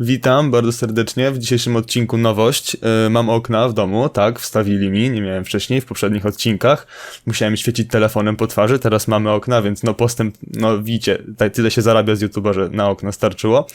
Witam bardzo serdecznie. W dzisiejszym odcinku nowość. Yy, mam okna w domu, tak, wstawili mi, nie miałem wcześniej w poprzednich odcinkach. Musiałem świecić telefonem po twarzy, teraz mamy okna, więc no postęp, no widzicie, tak tyle się zarabia z YouTube'a, że na okna starczyło.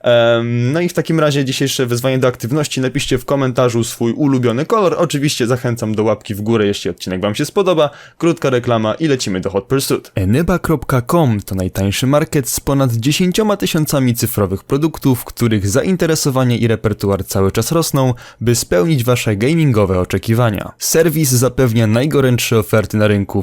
Em, no i w takim razie dzisiejsze wyzwanie do aktywności. Napiszcie w komentarzu swój ulubiony kolor. Oczywiście zachęcam do łapki w górę, jeśli odcinek wam się spodoba. Krótka reklama i lecimy do Hot Pursuit. Enyba.com to najtańszy market z ponad 10 tysiącami cyfrowych produktów, których zainteresowanie i repertuar cały czas rosną, by spełnić wasze gamingowe oczekiwania. Serwis zapewnia najgorętsze oferty na rynku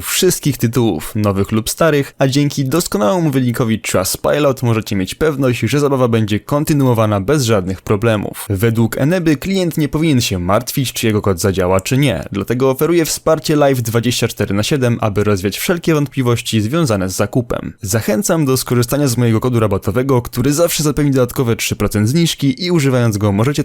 wszystkich tytułów, nowych lub starych, a dzięki doskonałemu wynikowi Trustpilot możecie mieć pewność, że zabawa będzie kontynuowana bez żadnych problemów. Według Eneby klient nie powinien się martwić, czy jego kod zadziała, czy nie, dlatego oferuje wsparcie live 24 na 7, aby rozwiać wszelkie wątpliwości związane z zakupem. Zachęcam do skorzystania z mojego kodu rabatowego, który zawsze zapewni dodatkowe 3% zniżki i używając go możecie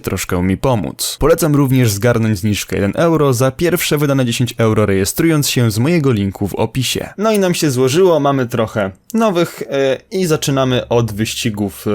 troszkę mi pomóc. Polecam również zgarnąć zniżkę 1 euro za pierwsze wydane 10 euro rejestrując się z mojego linku w opisie. No i nam się złożyło, mamy trochę nowych e, i zaczynamy od wyścigów e,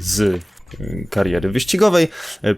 z e, kariery wyścigowej.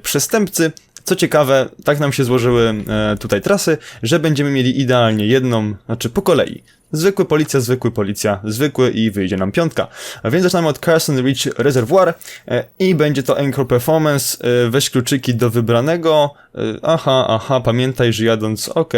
Przestępcy co ciekawe, tak nam się złożyły tutaj trasy, że będziemy mieli idealnie jedną, znaczy po kolei. Zwykły policja, zwykły policja, zwykły i wyjdzie nam piątka. A więc zaczynamy od Carson Ridge Reservoir e, i będzie to Encore Performance. E, weź kluczyki do wybranego. E, aha, aha, pamiętaj, że jadąc ok.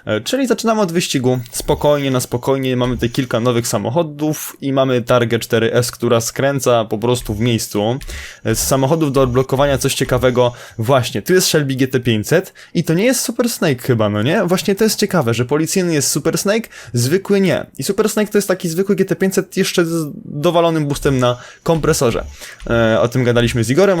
Czyli zaczynamy od wyścigu. Spokojnie, na spokojnie. Mamy tutaj kilka nowych samochodów i mamy Targę 4S, która skręca po prostu w miejscu. Z samochodów do odblokowania coś ciekawego. Właśnie, tu jest Shelby GT500 i to nie jest Super Snake chyba, no nie? Właśnie to jest ciekawe, że policyjny jest Super Snake, zwykły nie. I Super Snake to jest taki zwykły GT500 jeszcze z dowalonym boostem na kompresorze. E, o tym gadaliśmy z Igorem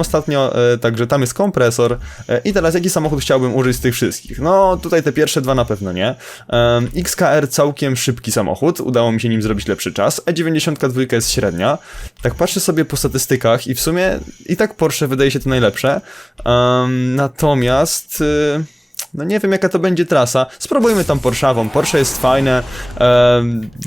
ostatnio, e, także tam jest kompresor. E, I teraz jaki samochód chciałbym użyć z tych wszystkich? No tutaj te pierwsze dwa na pewno nie. E, XKR całkiem szybki samochód, udało mi się nim zrobić lepszy czas. E92 jest średnia. Tak patrzę sobie po statystykach i w sumie i tak Porsche wydaje się to najlepsze. Em, natomiast... y, no nie wiem jaka to będzie trasa. Spróbujmy tam Porszawą. Porsche jest fajne.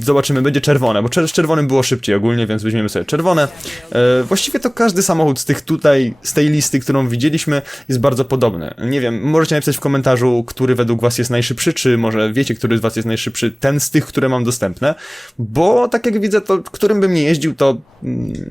Zobaczymy, będzie czerwone, bo z czerwonym było szybciej ogólnie, więc weźmiemy sobie czerwone. E, właściwie to każdy samochód z tych tutaj, z tej listy, którą widzieliśmy, jest bardzo podobny. Nie wiem, możecie napisać w komentarzu, który według was jest najszybszy, czy może wiecie, który z was jest najszybszy, ten z tych, które mam dostępne, bo tak jak widzę, to którym bym nie jeździł, to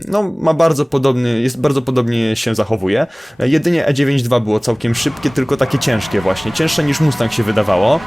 no, ma bardzo podobny, jest bardzo podobnie się zachowuje. E, Jedynie E92 było całkiem szybkie, tylko takie ciężkie właśnie, cięższe niż Mustang się wydawało.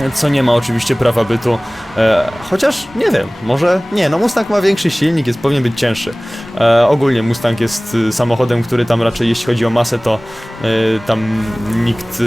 E, Co nie ma oczywiście prawa bytu, e, chociaż nie wiem, może nie, no Mustang ma większy silnik, jest powinien być cięższy. E, ogólnie Mustang jest y, samochodem, który tam raczej jeśli chodzi o masę, to y, tam nikt y,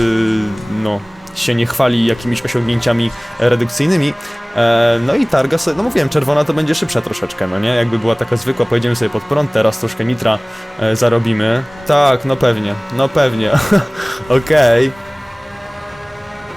no się nie chwali jakimiś osiągnięciami redukcyjnymi. E, no i targa sobie, no mówiłem, czerwona to będzie szybsza troszeczkę, no nie? Jakby była taka zwykła, pojedziemy sobie pod prąd, teraz troszkę nitra e, zarobimy. Tak, no pewnie, no pewnie. Okej.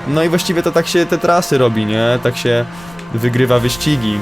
No i właściwie to tak się te trasy robi, nie? Tak się wygrywa wyścigi.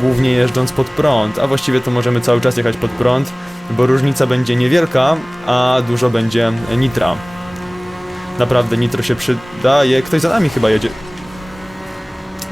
Głównie jeżdżąc pod prąd, a właściwie to możemy cały czas jechać pod prąd, bo różnica będzie niewielka, a dużo będzie nitra. Naprawdę nitro się przydaje. Ktoś za nami chyba jedzie.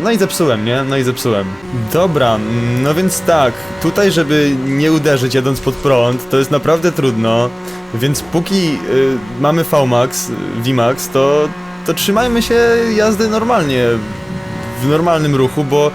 No i zepsułem, nie? No i zepsułem. Dobra, no więc tak, tutaj żeby nie uderzyć jadąc pod prąd, to jest naprawdę trudno, więc póki y, mamy VMAX, y, VMAX, to, to trzymajmy się jazdy normalnie, w normalnym ruchu, bo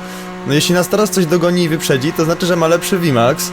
no jeśli nas teraz coś dogoni i wyprzedzi, to znaczy, że ma lepszy VMAX,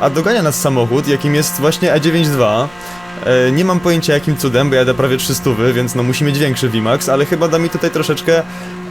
a dogania nas samochód, jakim jest właśnie A92. E, Nie mam pojęcia jakim cudem, bo jadę prawie 300, więc no musi mieć większy VMAX, ale chyba da mi tutaj troszeczkę,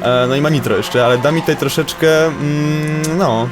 e, no i ma nitro jeszcze, ale da mi tutaj troszeczkę, mm, no,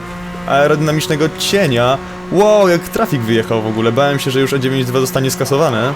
aerodynamicznego cienia. Wow, jak trafik wyjechał w ogóle, bałem się, że już A92 zostanie skasowane.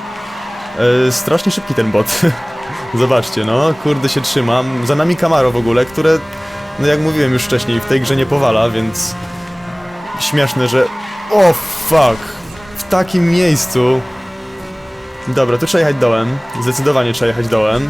E, Strasznie szybki ten bot. Zobaczcie, no, kurde się trzyma. Za nami Camaro w ogóle, które, no jak mówiłem już wcześniej, w tej grze nie powala, więc śmieszne, że... O, fuck! W takim miejscu... Dobra, tu trzeba jechać dołem. Zdecydowanie trzeba jechać dołem.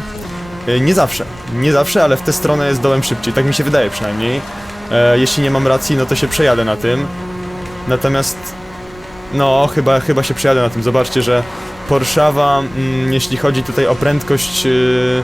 E, Nie zawsze. Nie zawsze, ale w tę stronę jest dołem szybciej. Tak mi się wydaje przynajmniej. E, jeśli nie mam racji, no to się przejadę na tym. Natomiast... No, chyba, chyba się przejadę na tym. Zobaczcie, że Porszawa, mm, jeśli chodzi tutaj o prędkość... Yy,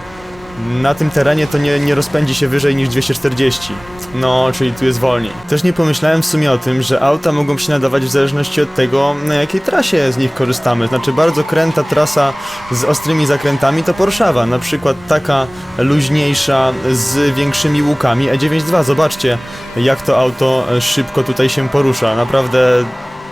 na tym terenie to nie, nie rozpędzi się wyżej niż 240. No, czyli tu jest wolniej. Też nie pomyślałem w sumie o tym, że auta mogą się nadawać w zależności od tego, na jakiej trasie z nich korzystamy. Znaczy, bardzo kręta trasa z ostrymi zakrętami to Porszawa. Na przykład taka luźniejsza z większymi łukami E92. Zobaczcie, jak to auto e, szybko tutaj się porusza. Naprawdę,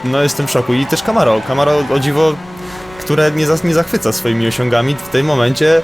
no jestem w szoku. I też Camaro. Camaro, o dziwo, które nie, zas- nie zachwyca swoimi osiągami, w tym momencie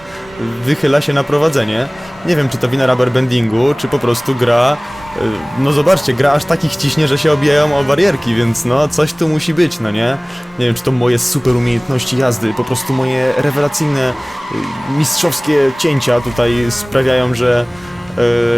wychyla się na prowadzenie. Nie wiem, czy to wina rubber bendingu, czy po prostu gra. y, No zobaczcie, gra aż takich ciśnie, że się obijają o barierki, więc no coś tu musi być, no nie? Nie wiem, czy to moje super umiejętności jazdy, po prostu moje rewelacyjne, y, mistrzowskie cięcia tutaj sprawiają, że,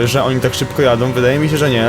y, że oni tak szybko jadą. Wydaje mi się, że nie.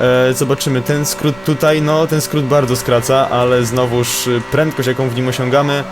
E, zobaczymy, ten skrót tutaj, no ten skrót bardzo skraca, ale znowuż y, prędkość jaką w nim osiągamy,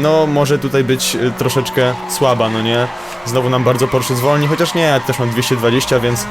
no może tutaj być y, troszeczkę słaba, no nie? Znowu nam bardzo Porsche zwolni, chociaż nie, ja też mam 220, więc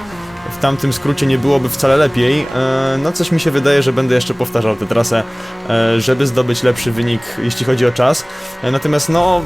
w tamtym skrócie nie byłoby wcale lepiej. E, no coś mi się wydaje, że będę jeszcze powtarzał tę trasę, e, żeby zdobyć lepszy wynik, jeśli chodzi o czas. E, natomiast no,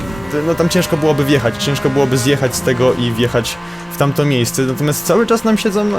no tam ciężko byłoby wjechać, ciężko byłoby zjechać z tego i wjechać w tamto miejsce, natomiast cały czas nam siedzą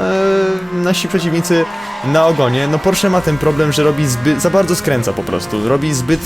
nasi przeciwnicy na ogonie. No Porsche ma ten problem, że robi zbyt, za bardzo skręca po prostu, robi zbyt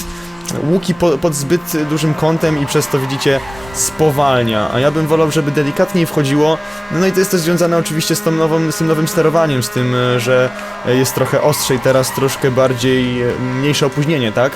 łuki po, pod zbyt dużym kątem i przez to widzicie spowalnia, a ja bym wolał, żeby delikatniej wchodziło, no i to jest też związane oczywiście z, tą nową, z tym nowym sterowaniem, z tym, e, że jest trochę ostrzej teraz, troszkę bardziej, e, mniejsze opóźnienie, tak?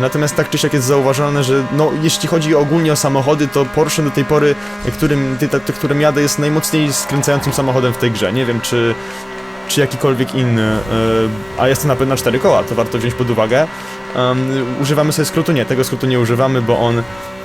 Natomiast tak czy siak jest zauważone, że no jeśli chodzi ogólnie o samochody, to Porsche do tej pory, którym, ty, ty, którym jadę jest najmocniej skręcającym samochodem w tej grze, nie wiem czy czy jakikolwiek inny, e, a jestem na pewno na cztery koła, to warto wziąć pod uwagę. Używamy sobie skrótu? Nie, tego skrótu nie używamy, bo on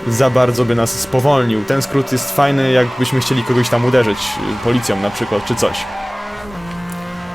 za bardzo by nas spowolnił. Ten skrót jest fajny, jakbyśmy chcieli kogoś tam uderzyć, y, policją na przykład, czy coś.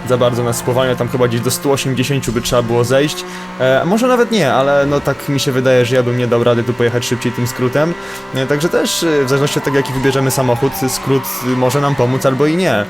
Za bardzo nas spowalnia, tam chyba gdzieś do 180 by trzeba było zejść. E, może nawet nie, ale no tak mi się wydaje, że ja bym nie dał rady tu pojechać szybciej tym skrótem. E, także też, e, w zależności od tego jaki wybierzemy samochód, skrót może nam pomóc albo i nie.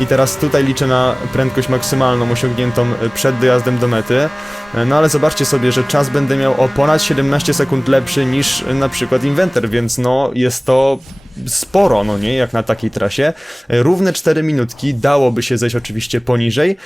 I teraz tutaj liczę na prędkość maksymalną osiągniętą e, przed dojazdem do mety. E, No ale zobaczcie sobie, że czas będę miał o ponad 17 sekund lepszy niż e, na przykład Inventor, więc no jest to sporo, no nie, jak na takiej trasie. Równe 4 minutki, dałoby się zejść oczywiście poniżej.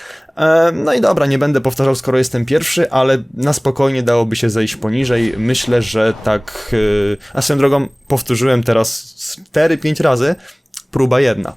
No i dobra, nie będę powtarzał, skoro jestem pierwszy, ale na spokojnie dałoby się zejść poniżej. Myślę, że tak. A swoją drogą powtórzyłem teraz 4-5 razy. Próba jedna.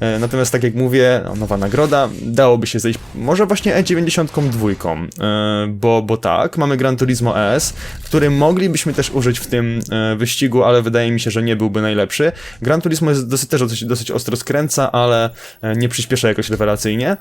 E, Natomiast tak jak mówię, no, nowa nagroda, dałoby się zejść może właśnie E92, e, bo, bo tak, mamy Gran Turismo ES, który moglibyśmy też użyć w tym e, wyścigu, ale wydaje mi się, że nie byłby najlepszy. Gran Turismo jest dosyć, też dosyć, dosyć ostro skręca, ale nie przyspiesza jakoś rewelacyjnie.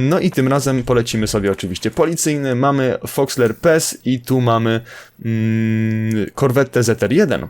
No i tym razem polecimy sobie oczywiście policyjny, mamy Foxler PES i tu mamy mm, Corvette ZR1.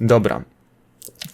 Dobra,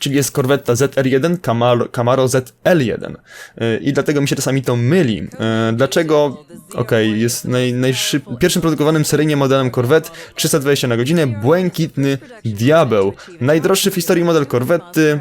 czyli jest Corvetta ZR1, Camaro, Camaro ZL1. Yy, I dlatego mi się czasami to myli. Yy, Dlaczego? Okej, jest naj, najszyb... pierwszym produkowanym seryjnie modelem Corvette 320 na godzinę, błękitny diabeł. Najdroższy w historii model Corvetty.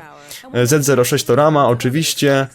yy, Z06 to rama, oczywiście,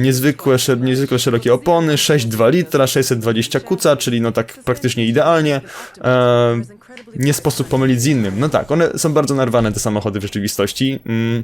niezwykłe, niezwykle szerokie opony, 6,2 litra, 620 kuca, czyli no tak praktycznie idealnie. Yy, nie sposób pomylić z innym. No tak, one są bardzo narwane, te samochody w rzeczywistości. Mm.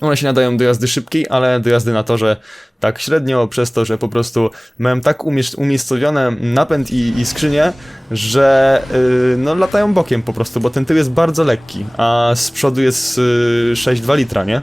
One się nadają do jazdy szybkiej, ale do jazdy na torze tak średnio, przez to, że po prostu mają tak umiejscowione napęd i, i skrzynię, że yy, no latają bokiem po prostu, bo ten tył jest bardzo lekki, a z przodu jest yy, 6,2 litra, nie?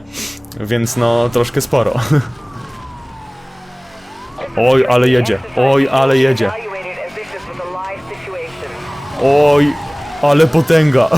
Więc no troszkę sporo. Oj, ale jedzie, oj, ale jedzie. Oj, ale potęga.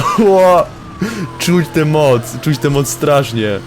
Czuć tę moc, czuć tę moc strasznie.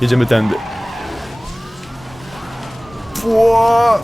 Jedziemy tędy. Ła.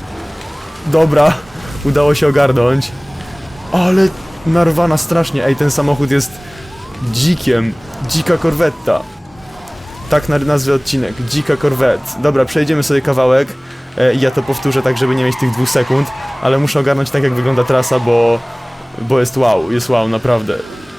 Dobra, udało się ogarnąć. Ale narwana strasznie. Ej, ten samochód jest dzikiem. Dzika korwetta. Tak na nazwę odcinek. Dzika Corvette. Dobra, przejdziemy sobie kawałek e, ja to powtórzę tak, żeby nie mieć tych dwóch sekund, ale muszę ogarnąć tak, jak wygląda trasa, bo, bo jest wow, jest wow, naprawdę.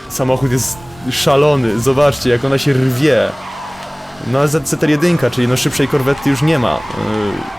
Samochód jest szalony, zobaczcie, jak ona się rwie. No, ZZR1, czyli no szybszej korwety już nie ma,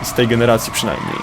yy, z tej generacji przynajmniej.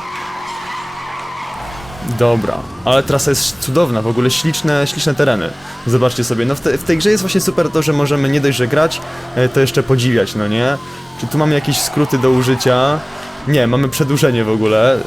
Dobra, ale trasa jest cudowna, w ogóle śliczne, śliczne tereny. Zobaczcie sobie, no w, te, w tej grze jest właśnie super to, że możemy nie dość, że grać, e, to jeszcze podziwiać, no nie? Czy tu mamy jakieś skróty do użycia? Nie, mamy przedłużenie w ogóle,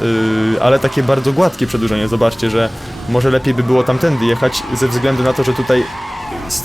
yy, ale takie bardzo gładkie przedłużenie. Zobaczcie, że może lepiej by było tamtędy jechać ze względu na to, że tutaj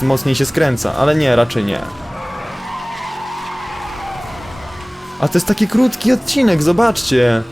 mocniej się skręca, ale nie, raczej nie. A to jest taki krótki odcinek, zobaczcie.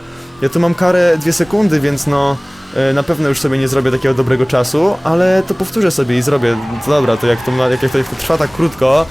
Ja tu mam karę 2 sekundy, więc no e, na pewno już sobie nie zrobię takiego dobrego czasu, ale to powtórzę sobie i zrobię. Dobra, to jak to, jak to, jak to trwa tak krótko,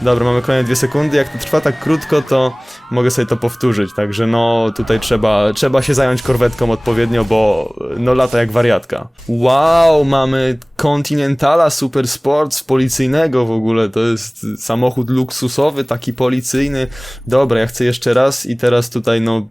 dobra, mamy kolejne 2 sekundy, jak to trwa tak krótko, to mogę sobie to powtórzyć, także no tutaj trzeba, trzeba się zająć korwetką odpowiednio, bo no lata jak wariatka. Wow, mamy Continentala Super Sports policyjnego w ogóle, to jest samochód luksusowy, taki policyjny. Dobra, ja chcę jeszcze raz i teraz tutaj no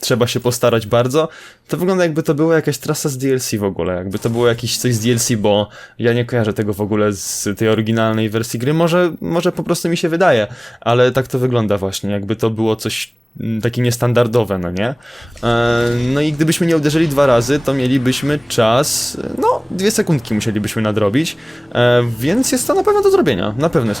trzeba się postarać bardzo. To wygląda jakby to była jakaś trasa z DLC w ogóle, jakby to było jakieś coś z DLC, bo ja nie kojarzę tego w ogóle z tej oryginalnej wersji gry, może, może po prostu mi się wydaje, ale tak to wygląda właśnie, jakby to było coś mm, takie niestandardowe, no nie? E, no i gdybyśmy nie uderzyli dwa razy, to mielibyśmy czas, no, dwie sekundki musielibyśmy nadrobić, e, więc jest to na pewno do zrobienia, na pewno jest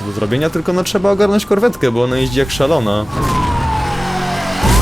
to do zrobienia, tylko no trzeba ogarnąć korwetkę, bo ona jeździ jak szalona.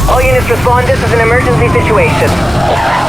All units respond. This is an emergency situation.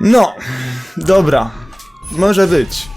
No, dobra, może być.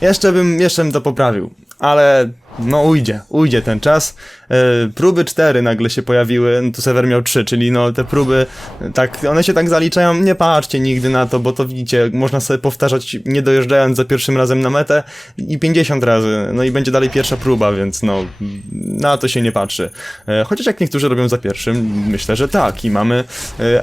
Jeszcze bym, jeszcze bym to poprawił, ale no ujdzie, ujdzie ten czas. E, próby 4 nagle się pojawiły, no tu serwer miał 3, czyli no te próby, tak, one się tak zaliczają, nie patrzcie nigdy na to, bo to widzicie, można sobie powtarzać nie dojeżdżając za pierwszym razem na metę i 50 razy, no i będzie dalej pierwsza próba, więc no, na to się nie patrzy. E, chociaż jak niektórzy robią za pierwszym, myślę, że tak i mamy e,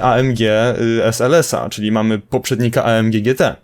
AMG e, SLS-a, czyli mamy poprzednika AMG GT. E,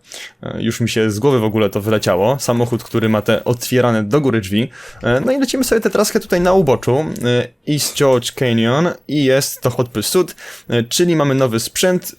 Już mi się z głowy w ogóle to wyleciało. Samochód, który ma te otwierane do góry drzwi. E, No i lecimy sobie tę traskę tutaj na uboczu. e, East George Canyon i jest to Hot Pursuit, e, czyli mamy nowy sprzęt,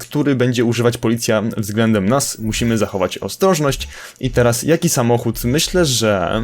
który będzie używać policja względem nas. Musimy zachować ostrożność. I teraz jaki samochód? Myślę, że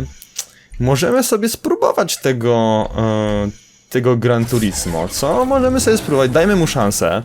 możemy sobie spróbować tego, tego Gran Turismo, co? Możemy sobie spróbować, dajmy mu szansę.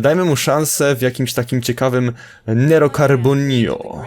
Dajmy mu szansę w jakimś takim ciekawym Nero Carbonio.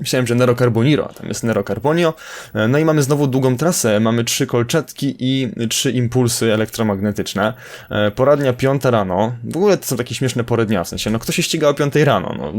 Myślałem, że Nero Carboniro, tam jest Nero Carbonio. E, No i mamy znowu długą trasę, mamy trzy kolczetki i trzy impulsy elektromagnetyczne. E, Poradnia piąta rano. W ogóle to są takie śmieszne pory dnia, w sensie, no kto się ściga o piątej rano? No,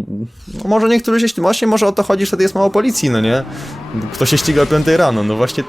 no może niektórzy się właśnie może o to chodzi, że wtedy jest mało policji, no nie? Kto się ściga o piątej rano? No właśnie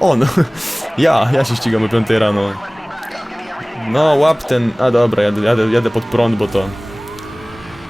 on. Ja, ja się ścigam o piątej rano. No łap ten, a dobra, jadę, jadę, jadę pod prąd, bo to...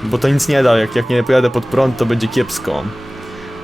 Bo to nic nie da, jak, jak nie pojadę pod prąd, to będzie kiepsko.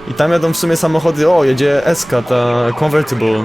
I tam jadą w sumie samochody, o, jedzie SK, ta Convertible.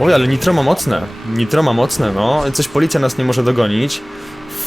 Oj, ale nitro ma mocne. Nitro ma mocne, no. Coś policja nas nie może dogonić.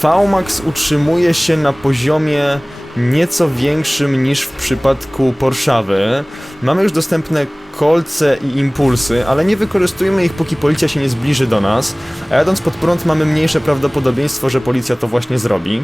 VMAX utrzymuje się na poziomie nieco większym niż w przypadku Porszawy. Mamy już dostępne kolce i impulsy, ale nie wykorzystujemy ich, póki policja się nie zbliży do nas, a jadąc pod prąd mamy mniejsze prawdopodobieństwo, że policja to właśnie zrobi.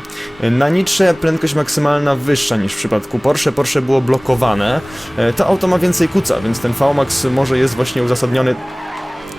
Na nitrze prędkość maksymalna wyższa niż w przypadku Porsche. Porsche było blokowane. E, To auto ma więcej kuca, więc ten VMAX może jest właśnie uzasadniony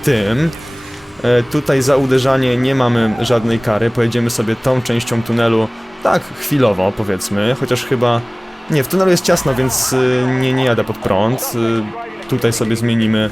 tym. E, Tutaj za uderzanie nie mamy żadnej kary, pojedziemy sobie tą częścią tunelu, tak chwilowo powiedzmy, chociaż chyba... Nie, w tunelu jest ciasno, więc y, nie, nie jadę pod prąd. Tutaj sobie zmienimy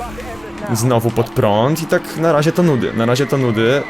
znowu pod prąd i tak na razie to nudy, na razie to nudy.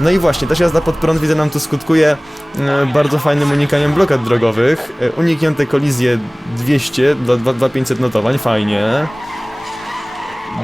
No i właśnie, też jazda pod prąd widzę nam tu skutkuje e, bardzo fajnym unikaniem blokad drogowych. E, uniknięte kolizje 200, dwa- dwa- 2500 notowań, fajnie.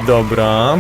Dobra.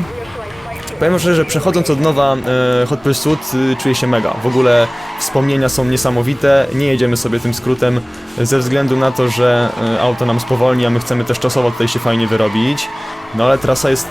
Powiem szczerze, że przechodząc od nowa e, Hot Pursuit y, czuję się mega. W ogóle wspomnienia są niesamowite. Nie jedziemy sobie tym skrótem ze względu na to, że e, auto nam spowolni, a my chcemy też czasowo tutaj się fajnie wyrobić. No ale trasa jest...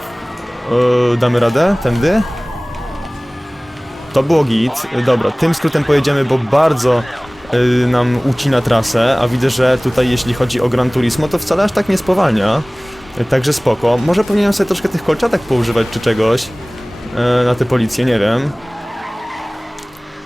E, damy radę? Tędy? To było git. E, Dobra, tym skrótem pojedziemy, bo bardzo e, nam ucina trasę, a widzę, że tutaj jeśli chodzi o Gran Turismo, to wcale aż tak nie spowalnia. E, Także spoko. Może powinienem sobie troszkę tych kolczatek poużywać czy czegoś e, na tę policję, nie wiem.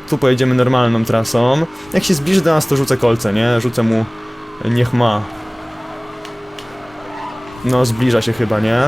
Tu pojedziemy normalną trasą. Jak się zbliży do nas, to rzucę kolce, nie? Rzucę mu... Niech ma. No, zbliża się chyba, nie?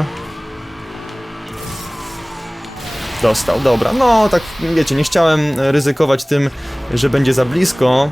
Dostał, dobra. No, tak, wiecie, nie chciałem ryzykować tym, że będzie za blisko.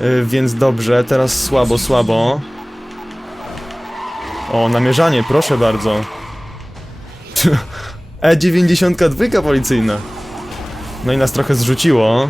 e, Więc dobrze, teraz słabo, słabo. O, namierzanie, proszę bardzo. E92 policyjna. No i nas trochę zrzuciło.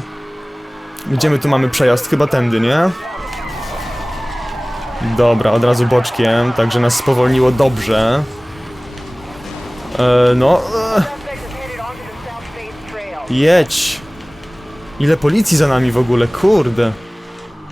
Gdzie my tu mamy przejazd? Chyba tędy, nie? Dobra, od razu boczkiem, także nas spowolniło dobrze. E, no, e, jedź. Ile policji za nami w ogóle, kurde.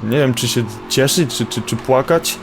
Nie wiem, czy się cieszyć, czy, czy, czy płakać.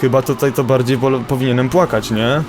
Chyba tutaj to bardziej powinienem płakać, nie?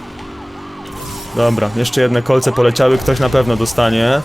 Dobra, jeszcze jedne kolce poleciały, ktoś na pewno dostanie.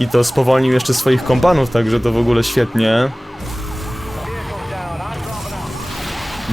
I to spowolnił jeszcze swoich kompanów, także to w ogóle świetnie.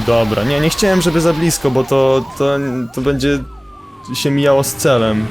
Dobra, nie, nie chciałem, żeby za blisko, bo to, to, to będzie się mijało z celem.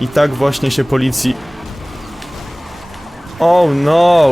I tak właśnie się policji... Oh no!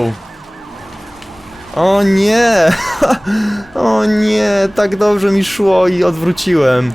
O nie! o nie! Tak dobrze mi szło i odwróciłem.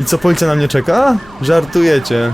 I co, policja na mnie czeka? Żartujecie.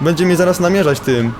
Będzie mnie zaraz namierzać tym.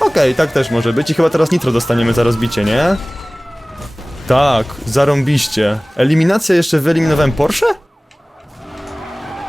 Okej, tak też może być i chyba teraz nitro dostaniemy za rozbicie, nie? Tak, zarąbiście. Eliminacja jeszcze wyeliminowałem Porsche?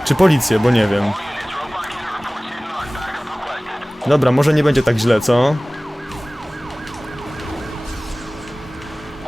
Czy policję, bo nie wiem. Dobra, może nie będzie tak źle, co?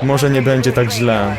Może nie będzie tak źle.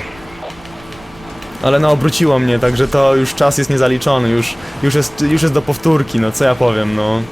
Ale no, obróciło mnie, także to już czas jest niezaliczony, już, już, jest, już jest do powtórki, no co ja powiem, no.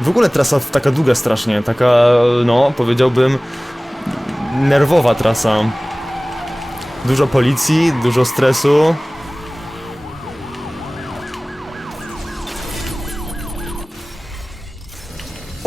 W ogóle trasa taka długa strasznie, taka, no, powiedziałbym, nerwowa trasa. Dużo policji, dużo stresu.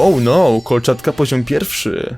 Oh no, kolczatka poziom pierwszy.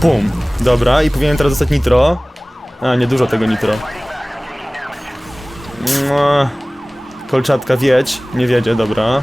Pum. Dobra, i powinienem teraz dostać nitro. A, nie dużo tego nitro. Kolczatka wiedź. Nie wiedzie, dobra.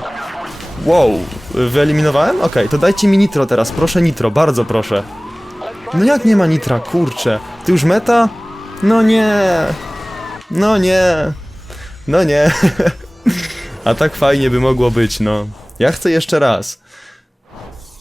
Wow, wyeliminowałem? Okej, to dajcie mi nitro teraz, proszę nitro, bardzo proszę. No jak nie ma nitra, kurczę. Ty już meta? No nie. No nie. No nie. A tak fajnie by mogło być, no. Ja chcę jeszcze raz.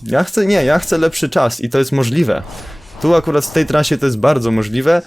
Ja chcę, nie, ja chcę lepszy czas i to jest możliwe. Tu akurat w tej trasie to jest bardzo możliwe.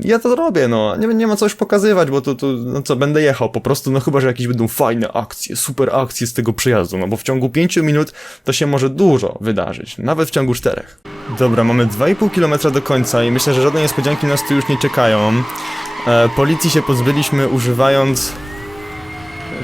Ja to robię, no. Nie, nie ma coś pokazywać, bo tu, no co, będę jechał po prostu, no chyba, że jakieś będą fajne akcje, super akcje z tego przyjazdu, no bo w ciągu 5 minut to się może dużo wydarzyć, nawet w ciągu 4. Dobra, mamy 2,5 km do końca i myślę, że żadne niespodzianki nas tu już nie czekają. E, policji się pozbyliśmy używając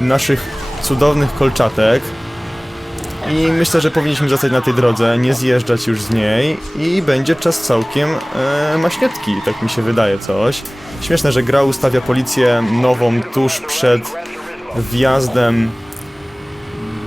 naszych cudownych kolczatek. I myślę, że powinniśmy zostać na tej drodze, nie zjeżdżać już z niej i będzie czas całkiem e, tak mi się wydaje coś. Śmieszne, że gra ustawia policję nową tuż przed wjazdem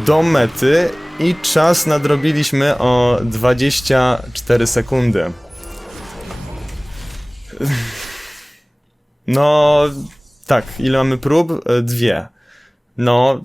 do mety i czas nadrobiliśmy o 24 sekundy. No, tak, ile mamy prób? E, Dwie. No,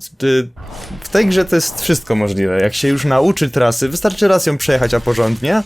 w tej grze to jest wszystko możliwe. Jak się już nauczy trasy, wystarczy raz ją przejechać, a porządnie,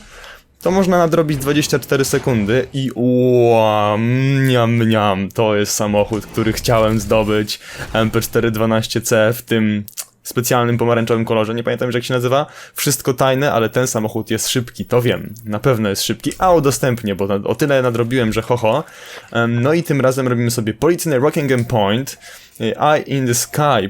to można nadrobić 24 sekundy i ua, mniam, mniam, to jest samochód, który chciałem zdobyć. MP412C w tym specjalnym pomarańczowym kolorze, nie pamiętam już jak się nazywa. Wszystko tajne, ale ten samochód jest szybki, to wiem. Na pewno jest szybki, a udostępnię, bo o tyle nadrobiłem, że ho, ho. Em, No i tym razem robimy sobie policyjne Rockingham Point, Eye in the Sky,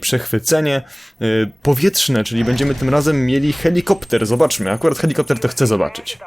przechwycenie y, powietrzne, czyli będziemy tym razem mieli helikopter. Zobaczmy, akurat helikopter to chcę zobaczyć.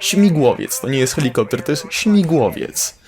Śmigłowiec, to nie jest helikopter, to jest śmigłowiec.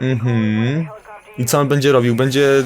Mhm. I co on będzie robił? Będzie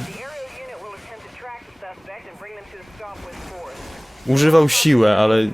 używał siłę, ale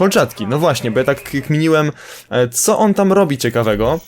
Kolczatki, no właśnie, bo ja tak kminiłem, e, co on tam robi ciekawego.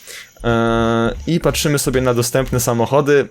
E, I patrzymy sobie na dostępne samochody.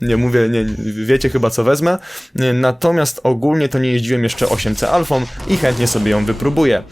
Nie mówię, nie, wiecie chyba co wezmę. E, Natomiast ogólnie to nie jeździłem jeszcze 8C Alfą i chętnie sobie ją wypróbuję.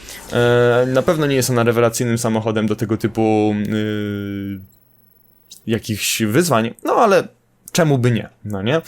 Na pewno nie jest ona rewelacyjnym samochodem do tego typu jakichś wyzwań, no ale czemu by nie, no nie?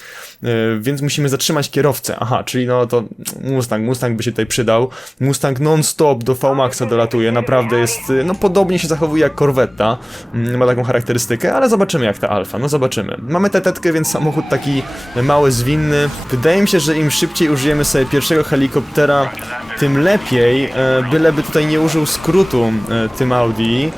Yy, więc musimy zatrzymać kierowcę. Aha, czyli no to Mustang, Mustang by się tutaj przydał. Mustang non-stop do V-Maxa dolatuje, naprawdę jest, yy, no podobnie się zachowuje jak Corvetta, yy, ma taką charakterystykę, ale zobaczymy jak ta Alfa, no zobaczymy. Mamy tetetkę, więc samochód taki mały, zwinny. Wydaje mi się, że im szybciej użyjemy sobie pierwszego helikoptera, tym lepiej, yy, byleby tutaj nie użył skrótu tym Audi,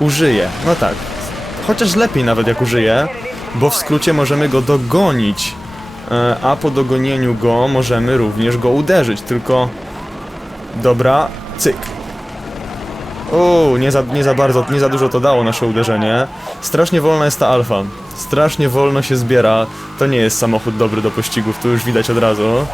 użyje, no tak. Chociaż lepiej nawet jak użyje, bo w skrócie możemy go dogonić, e, a po dogonieniu go możemy również go uderzyć, tylko... Dobra, cyk. Uuu, nie za, nie za bardzo, nie za dużo to dało nasze uderzenie. Strasznie wolna jest ta alfa. Strasznie wolno się zbiera. To nie jest samochód dobry do pościgów, to już widać od razu.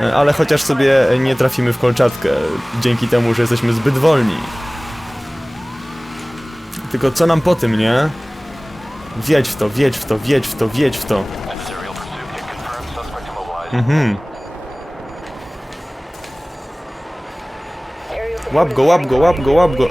E, Ale chociaż sobie nie trafimy w kolczatkę, dzięki temu, że jesteśmy zbyt wolni. Tylko co nam po tym, nie? Wiedź w to, wiedź w to, wiedź w to, wiedź w to. Mhm. Łap go, łap go, łap go, łap go.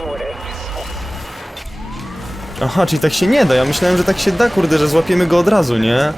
Aha, czyli tak się nie da. Ja myślałem, że tak się da, kurde, że złapiemy go od razu, nie?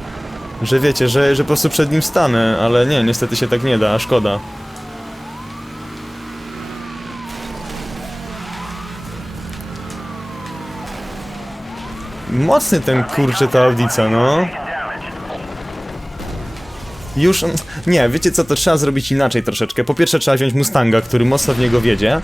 Że wiecie, że, że po prostu przed nim stanę, ale nie, niestety się tak nie da, a szkoda. Mocny ten kurczę ta audica, no. Już. Nie, wiecie co, to trzeba zrobić inaczej troszeczkę. Po pierwsze, trzeba wziąć Mustanga, który mocno w niego wiedzie.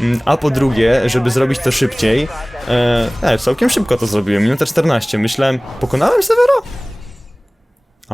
mm, A po drugie, żeby zrobić to szybciej. E, e całkiem szybko to zrobiłem. Minuta 14. Myślałem, pokonałem Severo?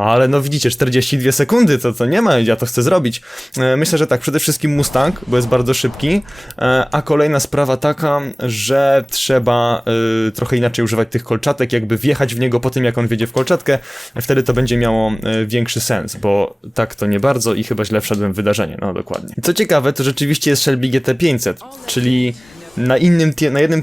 Ale no widzicie, 42 sekundy, to, to nie ma, ja to chcę zrobić. E, myślę, że tak, przede wszystkim Mustang, bo jest bardzo szybki, e, a kolejna sprawa taka, że trzeba e, trochę inaczej używać tych kolczatek, jakby wjechać w niego po tym, jak on wjedzie w kolczatkę, wtedy to będzie miało większy sens, bo tak to nie bardzo i chyba źle wszedłem w wydarzenie, no dokładnie. Co ciekawe, to rzeczywiście jest Shelby GT500, czyli na innym na jednym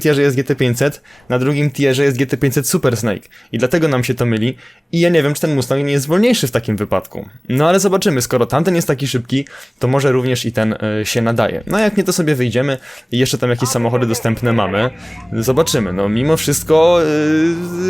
tierze jest GT500, na drugim tierze jest GT500 Super Snake. I dlatego nam się to myli. I ja nie wiem, czy ten Mustang nie jest wolniejszy w takim wypadku. No ale zobaczymy, skoro tamten jest taki szybki, to może również i ten y, się nadaje. No jak nie, to sobie wyjdziemy jeszcze tam jakieś samochody dostępne mamy. Zobaczymy. No mimo wszystko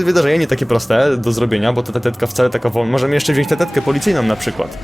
y, wydarzenie nie takie proste do zrobienia, bo ta tetetka wcale taka wolna. Możemy jeszcze wziąć tetetkę policyjną na przykład.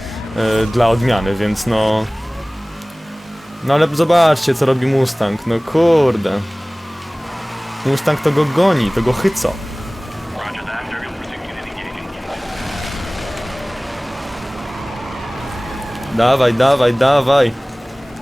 y, dla odmiany, więc no... No ale zobaczcie, co robi Mustang. No kurde. Mustang to go goni, to go chyco. Dawaj, dawaj, dawaj.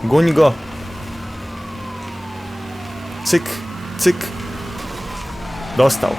Goń go. Cyk, cyk. Dostał.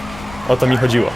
O to mi chodziło.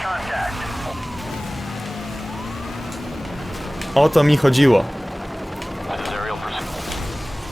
O to mi chodziło.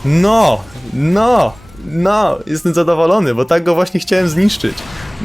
No, no, no, jestem zadowolony, bo tak go właśnie chciałem zniszczyć.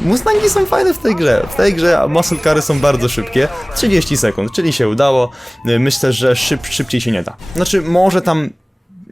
Mustangi są fajne w tej grze. W tej grze muscle cary są bardzo szybkie. 30 sekund, czyli się udało. Myślę, że szyb, szybciej się nie da. Znaczy, może tam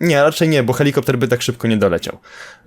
nie, raczej nie, bo helikopter by tak szybko nie doleciał.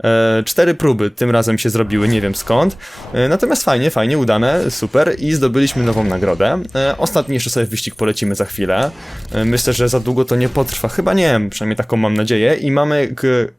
E, cztery próby tym razem się zrobiły, nie wiem skąd. E, natomiast fajnie, fajnie, udane, super i zdobyliśmy nową nagrodę. E, ostatni jeszcze sobie wyścig polecimy za chwilę. E, myślę, że za długo to nie potrwa, chyba nie, przynajmniej taką mam nadzieję. I mamy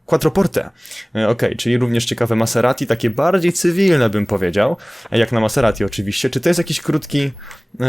Quattroporte. E, Okej, czyli również ciekawe Maserati, takie bardziej cywilne bym powiedział, e, jak na Maserati oczywiście. Czy to jest jakiś krótki,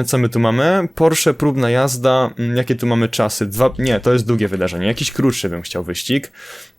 co my tu mamy? Porsche, próbna jazda, mm, jakie tu mamy czasy? Dwa, nie, to jest długie wydarzenie, jakiś krótszy bym chciał wyścig.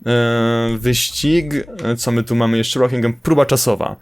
E, wyścig, e, co my tu mamy jeszcze? Rockingham, próba czasowa.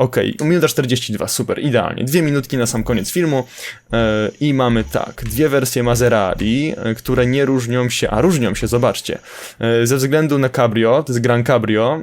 Okej, minuta 42, super, idealnie. Dwie minutki na sam koniec filmu e, i mamy tak, dwie wersje Maserati, e, które nie różnią się, a różnią się, zobaczcie. E, ze względu na Cabrio, to jest Gran Cabrio,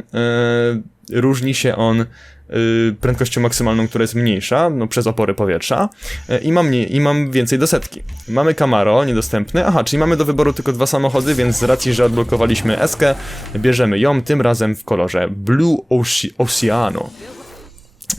różni się on prędkością maksymalną, która jest mniejsza, no przez opory powietrza i mam, mniej, i mam więcej do setki. Mamy Camaro, niedostępny, aha, czyli mamy do wyboru tylko dwa samochody, więc z racji, że odblokowaliśmy Eskę, bierzemy ją, tym razem w kolorze Blue Oce- Oceano.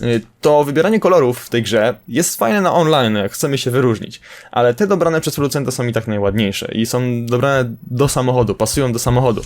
Y, To wybieranie kolorów w tej grze jest fajne na online, jak chcemy się wyróżnić, ale te dobrane przez producenta są i tak najładniejsze i są dobrane do samochodu, pasują do samochodu.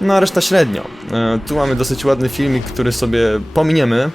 No a reszta średnio. E, Tu mamy dosyć ładny filmik, który sobie pominiemy.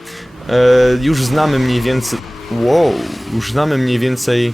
E, Już znamy mniej więcej... Wow, już znamy mniej więcej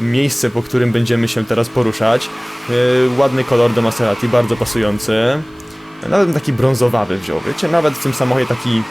miejsce, po którym będziemy się teraz poruszać. Ładny kolor do Maserati, bardzo pasujący. Nawet taki brązowawy wziął, wiecie? Nawet w tym samochodzie taki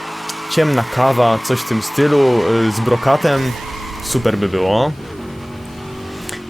ciemna kawa, coś w tym stylu, y, z brokatem. Super by było.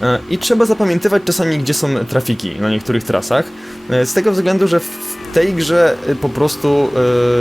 E, I trzeba zapamiętywać czasami, gdzie są trafiki na niektórych trasach. e, Z tego względu, że w tej grze y, po prostu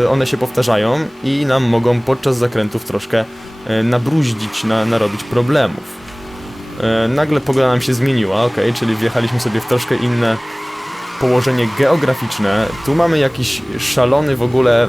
y, one się powtarzają i nam mogą podczas zakrętów troszkę y, nabruździć, na, narobić problemów. E, Nagle pogoda nam się zmieniła, ok, czyli wjechaliśmy sobie w troszkę inne położenie geograficzne. Tu mamy jakiś szalony w ogóle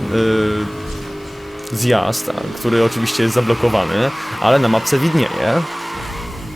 zjazd, który oczywiście jest zablokowany, ale na mapce widnieje.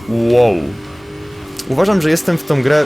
Wow. Uważam, że jestem w tą grę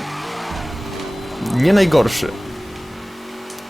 nie najgorszy.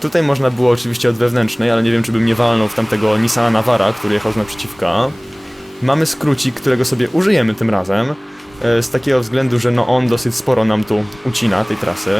Tutaj można było oczywiście od wewnętrznej, ale nie wiem, czy bym nie walnął w tamtego Nissana Navara, który jechał z naprzeciwka. Mamy skrócik, którego sobie użyjemy tym razem, e, z takiego względu, że no on dosyć sporo nam tu ucina tej trasy.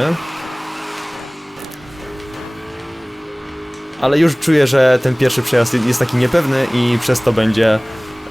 Ale już czuję, że ten pierwszy przejazd jest taki niepewny i przez to będzie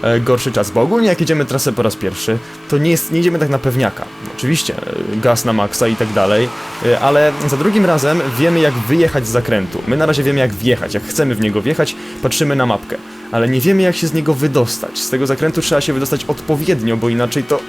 e, gorszy czas, bo ogólnie jak jedziemy trasę po raz pierwszy, to nie, jest, nie idziemy tak na pewniaka. Oczywiście, e, gaz na maksa i tak dalej, e, ale za drugim razem wiemy jak wyjechać z zakrętu. My na razie wiemy jak wjechać, jak chcemy w niego wjechać, patrzymy na mapkę, ale nie wiemy jak się z niego wydostać. Z tego zakrętu trzeba się wydostać odpowiednio, bo inaczej to...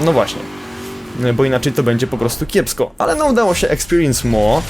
No właśnie bo inaczej to będzie po prostu kiepsko. Ale no udało się Experience More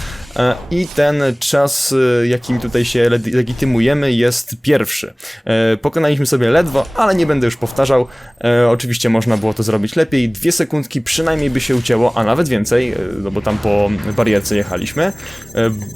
i ten czas, e, jakim tutaj się le- legitymujemy jest pierwszy. E, Pokonaliśmy sobie ledwo, ale nie będę już powtarzał. E, Oczywiście można było to zrobić lepiej. Dwie sekundki przynajmniej by się ucięło, a nawet więcej, e, no bo tam po barierce jechaliśmy. E,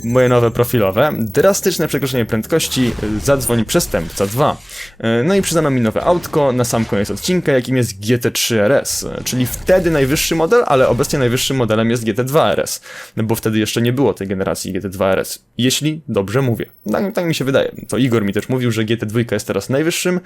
Moje nowe profilowe. Drastyczne przekroczenie prędkości, e, zadzwoń przestępca 2. E, No i przyznano mi nowe autko na sam koniec odcinka, jakim jest GT3 RS, e, czyli wtedy najwyższy model, ale obecnie najwyższym modelem jest GT2 RS, no bo wtedy jeszcze nie było tej generacji GT2 RS, jeśli dobrze mówię. Tak, tak mi się wydaje. To Igor mi też mówił, że GT2 jest teraz najwyższym.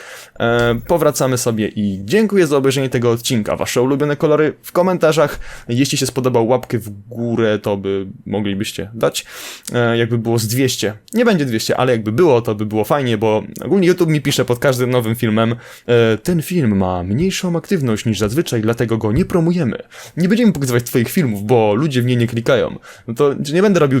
E, powracamy sobie i dziękuję za obejrzenie tego odcinka. Wasze ulubione kolory w komentarzach. Jeśli się spodobał, łapkę w górę, to by moglibyście dać. E, jakby było z 200. Nie będzie 200, ale jakby było, to by było fajnie, bo ogólnie YouTube mi pisze pod każdym nowym filmem e, ten film ma mniejszą aktywność niż zazwyczaj, dlatego go nie promujemy. Nie będziemy pokazywać twoich filmów, bo ludzie w nie nie klikają. No to nie będę robił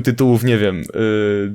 tytułów, nie wiem, yy,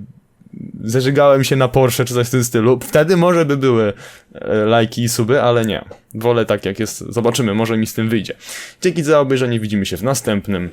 zażygałem się na Porsche czy coś w tym stylu. Wtedy może by były e, lajki i suby, ale nie. Wolę tak jak jest. Zobaczymy, może mi z tym wyjdzie. Dzięki za obejrzenie, widzimy się w następnym.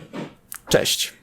Cześć!